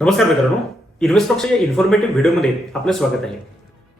नमस्कार मित्रांनो इन्व्हेस्टॉक्सच्या इन्फॉर्मेटिव्ह व्हिडिओमध्ये आपलं स्वागत आहे.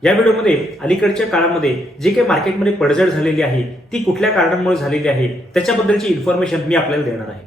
या व्हिडिओमध्ये अलीकडच्या काळामध्ये जे काही मार्केटमध्ये पडझड झालेली आहे ती कुठल्या कारणांमुळे झालेली आहे त्याच्याबद्दलची इन्फॉर्मेशन मी आपल्याला देणार आहे.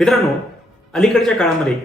मित्रांनो अलीकडच्या काळामध्ये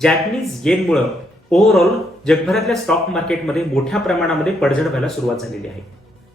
जॅपनीज येनमुळं ओव्हरऑल जगभरातल्या स्टॉक मार्केटमध्ये मोठ्या प्रमाणामध्ये पडझड व्हायला सुरुवात झालेली आहे.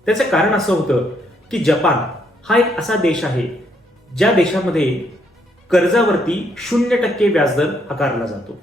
त्याचं कारण असं होतं की जपान हा एक असा देश आहे ज्या देशामध्ये कर्जावरती शून्य टक्के व्याजदर आकारला जातो.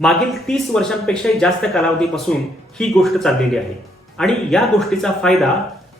मागील तीस वर्षांपेक्षाही जास्त कालावधीपासून ही गोष्ट चाललेली आहे. आणि या गोष्टीचा फायदा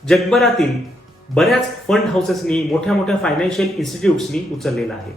जगभरातील बऱ्याच फंड हाऊसेसनी मोठ्या मोठ्या फायनान्शियल इन्स्टिट्यूट्सनी उचललेला आहे.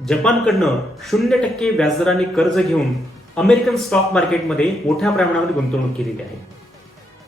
जपानकडनं शून्य टक्के व्याजदराने कर्ज घेऊन अमेरिकन स्टॉक मार्केटमध्ये मोठ्या प्रमाणावर गुंतवणूक केलेली आहे.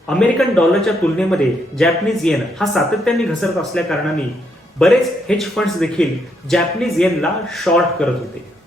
अमेरिकन डॉलरच्या तुलनेमध्ये जॅपनीज येन हा सातत्याने घसरत असल्या कारणाने बरेच हेज फंड्स देखील जॅपनीज येनला शॉर्ट करत होते.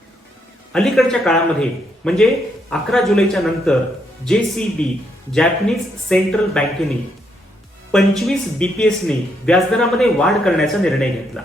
अलीकडच्या काळामध्ये म्हणजे अकरा जुलैच्या नंतर जे सी बी जॅपनीज सेंट्रल बँकेने पंचवीस बीपीएसने व्याजदरामध्ये वाढ करण्याचा निर्णय घेतला.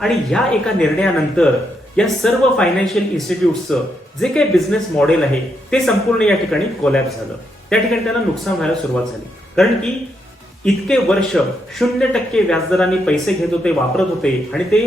आणि या एका निर्णयानंतर या सर्व फायनान्शियल इन्स्टिट्यूटचं जे काही बिझनेस मॉडेल आहे ते संपूर्ण या ठिकाणी कोलॅप्स झालं. त्या ठिकाणी त्यांना नुकसान व्हायला सुरुवात झाली. कारण की इतके वर्ष शून्य टक्के व्याजदराने पैसे घेत होते वापरत होते आणि ते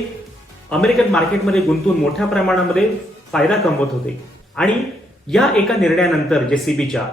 अमेरिकन मार्केटमध्ये गुंतून मोठ्या प्रमाणामध्ये फायदा कमवत होते. आणि या एका निर्णयानंतर जेसीबीच्या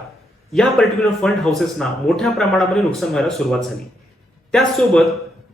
या पर्टिक्युलर फंड हाऊसेसना मोठ्या प्रमाणामध्ये नुकसान व्हायला सुरुवात झाली. त्याचसोबत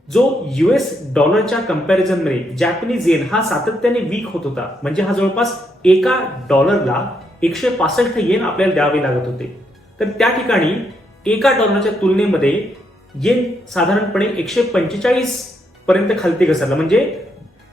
जो युएस डॉलरच्या कंपॅरिझनमध्ये जॅपनीज येन हा सातत्याने वीक होत होता म्हणजे हा जवळपास एका डॉलरला एकशे पासष्ट येन आपल्याला द्यावे लागत होते. तर त्या ठिकाणी एका डॉलरच्या तुलनेमध्ये येन साधारणपणे एकशे पंचेचाळीस पर्यंत खालती घसरला. म्हणजे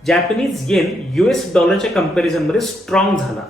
जॅपनीज येन युएस डॉलरच्या कम्पॅरिझनमध्ये स्ट्रॉंग झाला.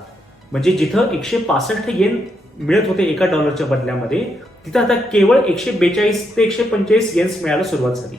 म्हणजे जिथं एकशे पासष्ट येन मिळत होते एका डॉलरच्या बदल्यामध्ये तिथं आता केवळ एकशे बेचाळीस ते एकशे पंचेचाळीस येन्स मिळायला सुरुवात झाली.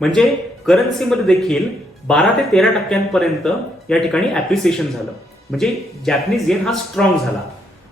म्हणजे करन्सीमध्ये देखील बारा ते तेरा टक्क्यांपर्यंत या ठिकाणी ऍप्रिसिएशन झालं. म्हणजे जॅपनीज येन हा स्ट्रॉंग झाला.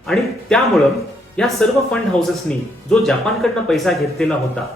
आणि त्यामुळं या सर्व फंड हाऊसेसनी जो जपानकडनं पैसा घेतलेला होता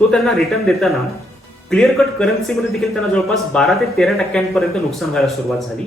तो त्यांना रिटर्न देताना क्लिअर कट करन्सीमध्ये देखील त्यांना जवळपास बारा ते तेरा टक्क्यांपर्यंत नुकसान व्हायला सुरुवात झाली.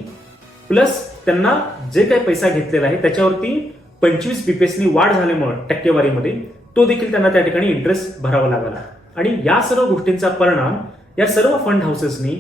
प्लस त्यांना जे काही पैसा घेतलेला आहे त्याच्यावरती पंचवीस बीपीएसनी वाढ झाल्यामुळे टक्केवारीमध्ये तो देखील त्यांना त्या ठिकाणी इंटरेस्ट भरावा लागला. आणि या सर्व गोष्टींचा परिणाम या सर्व फंड हाऊसेसनी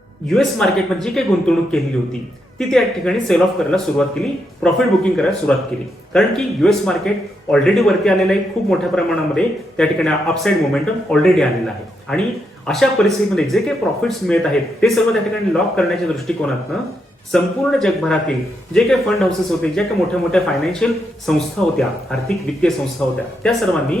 युएस मार्केटमध्ये जी काही गुंतवणूक केलेली होती ती त्या ठिकाणी सेल ऑफ करायला सुरुवात केली प्रॉफिट बुकिंग करायला सुरुवात केली. कारण की युएस मार्केट ऑलरेडी वरती आलेलं आहे खूप मोठ्या प्रमाणामध्ये त्या ठिकाणी अपसाईड मोमेंटम ऑलरेडी आलेला आहे. आणि अशा परिस्थितीमध्ये जे काही प्रॉफिट्स मिळत आहेत ते सर्व त्या ठिकाणी लॉक करण्याच्या दृष्टिकोनातनं संपूर्ण जगभरातील जे काही फंड हाऊसेस होते ज्या काही मोठ्या मोठ्या फायनान्शियल संस्था होत्या आर्थिक वित्तीय संस्था होत्या त्या सर्वांनी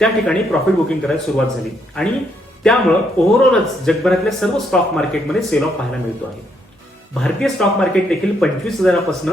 त्या ठिकाणी प्रॉफिट बुकिंग करायला सुरुवात झाली. आणि त्यामुळं ओव्हरऑलच जगभरातल्या सर्व स्टॉक मार्केटमध्ये सेल ऑफ पाहायला मिळतो आहे. भारतीय स्टॉक मार्केट देखील पंचवीस हजारापासून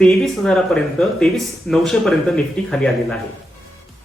तेवीस हजारापर्यंत तेवीस नऊशे पर्यंत निफ्टी खाली आलेला आहे.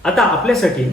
आता आपल्यासाठी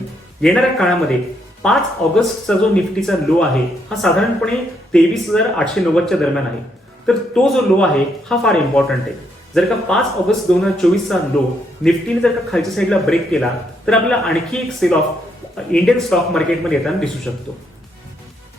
येणाऱ्या काळामध्ये पाच ऑगस्टचा जो निफ्टीचा लो आहे हा साधारणपणे तेवीस हजार आठशे नव्वदच्या दरम्यान आहे. तर तो जो लो आहे हा फार इम्पॉर्टंट आहे. जर का पाच ऑगस्ट दोन हजार चोवीसचा लो निफ्टीने जर का खालच्या साईडला ब्रेक केला तर आपल्याला आणखी एक सेल ऑफ इंडियन स्टॉक मार्केटमध्ये येताना दिसू शकतो.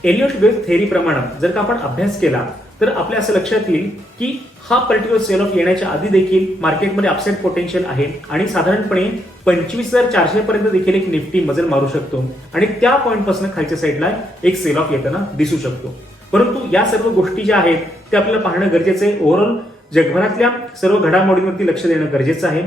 एलियोट वेल्थ थेअरी प्रमाणे जर का आपण अभ्यास केला तर आपल्या असं लक्षात येईल की हा पर्टिक्युलर सेल ऑफ येण्याच्या आधी देखील मार्केटमध्ये अपसेट पोटेन्शियल आहे आणि साधारणपणे पंचवीस हजार चारशे पर्यंत देखील एक निफ्टी मजल मारू शकतो. आणि त्या पॉईंटपासून खालच्या साईडला एक सेल ऑफ येताना दिसू शकतो. परंतु या सर्व गोष्टी ज्या आहेत त्या आपल्याला पाहणं गरजेचं आहे. ओव्हरऑल जगभरातल्या सर्व घडामोडींवरती लक्ष देणं गरजेचं आहे.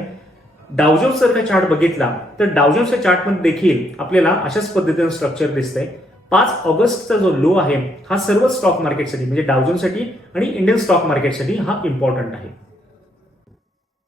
डावजोन्स जर का चार्ट बघितला तर डावजोन्सच्या चार्टमध्ये देखील आपल्याला अशाच पद्धतीनं स्ट्रक्चर दिसतंय. पाच ऑगस्टचा जो लो आहे हा सर्व स्टॉक मार्केटसाठी म्हणजे डावजोनसाठी आणि इंडियन स्टॉक मार्केटसाठी हा इम्पॉर्टंट आहे.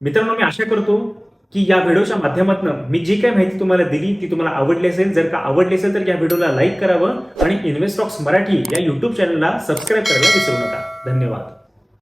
मित्रांनो मी आशा करतो की या व्हिडिओच्या माध्यमातून मी जी काही माहिती तुम्हाला दिली ती तुम्हाला आवडली असेल. जर का आवडली असेल तर या व्हिडिओला लाईक करावं आणि इन्व्हेस्टॉक्स मराठी या युट्यूब चॅनलला सबस्क्राईब करायला विसरू नका. धन्यवाद.